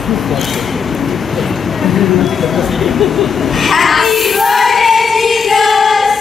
Happy birthday, Jesus!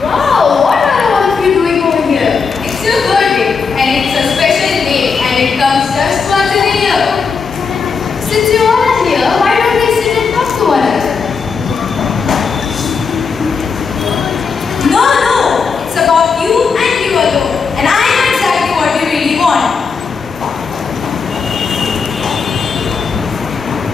What are all of you doing over here? It's your birthday and it's a special day and it comes just once a year. Since you all are here,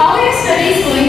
Qual é a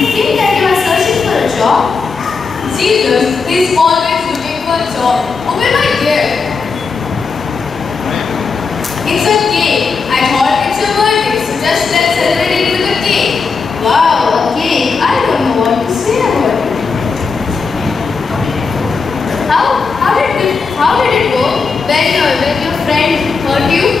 How did it go? When your, uh, when your friend hurt you?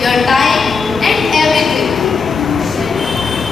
your time and everything.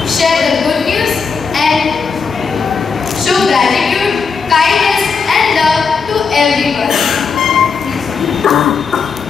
Share the good news and show gratitude, kindness and love to everyone.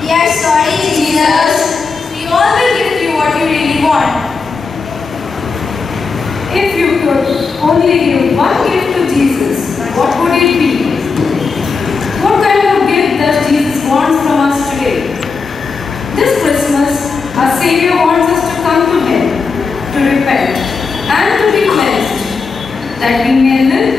We are sorry Jesus. We all will give you what you really want. If you could only give one gift to Jesus, what would it be?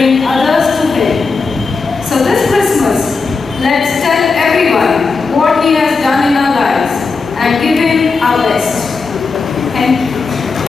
bring others to Him. So this Christmas, let's tell everyone what He has done in our lives and give Him our best.